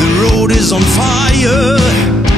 The road is on fire.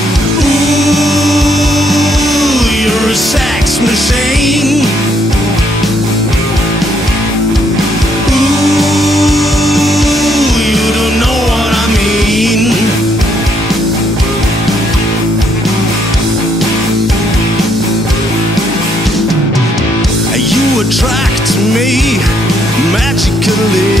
Magically.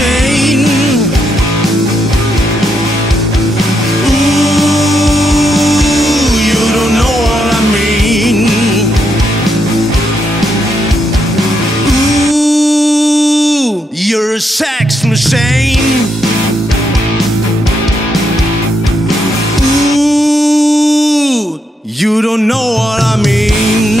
you know what I mean.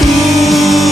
Ooh,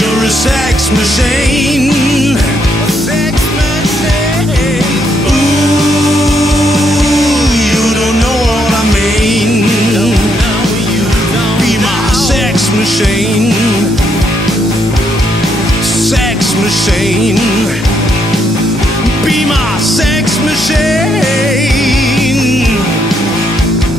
you're a sex machine. Ooh, you don't know what I mean. Be my sex machine. Sex machine. Be my sex machine.